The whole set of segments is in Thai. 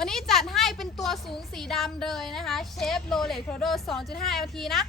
วันนี้จัดให้เป็นตัวสูงสีดำเลยนะคะเชฟโรเล็กโคโด2.5 LT นะ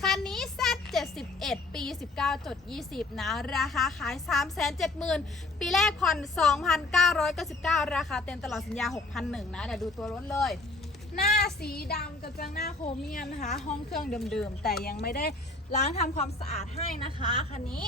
คันนี้ Z71 ปี 19.20 นะ ราคาขาย 370,000 ปีแรกผ่อน 2,999 ราคาเต็มตลอดสัญญา 6,001นะ เดี๋ยวดูตัวรถเลย หน้าสีดำกระจังหน้าโครเมียมนะคะ ห้องเครื่องเดิมๆ แต่ยังไม่ได้ล้างทำความสะอาดให้นะคะ คันนี้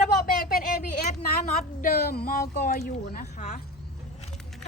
ระบบเบรกเป็น ABS นะน็อตเดิมมอกออยู่นะคะ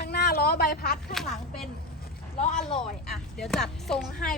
ข้างหน้าล้อใบพัดข้างหลังเป็นล้ออลอยอะ เดี๋ยวจัดทรงให้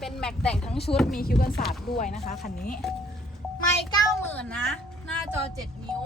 เป็นแม็กแต่งทั้งชุดมีคิวกันศาสตร์ด้วยนะคะคันนี้ ไม่เก้าหมื่นนะ หน้าจอ 7 นิ้ว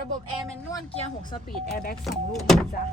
ระบบแอร์แมนนวลเกียร์6สปีดแอร์แบ็ก2ลูกนะจ๊ะ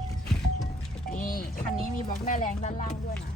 นี่คันนี้มีบล็อกแม่แรงด้านล่างด้วยนะ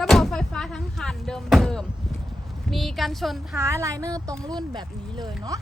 ระบบไฟฟ้าทั้งคันเดิมๆมีกันชนท้ายไลเนอร์ตรงรุ่นแบบนี้เลยเนาะ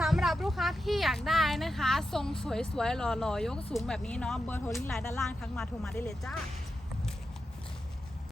สำหรับลูกค้าที่อยากได้นะคะ ทรงสวยๆหล่อๆยกสูงแบบนี้เนาะเบอร์โทรลิงก์ไลน์ด้านล่างทักมาโทรมาได้เลยจ้า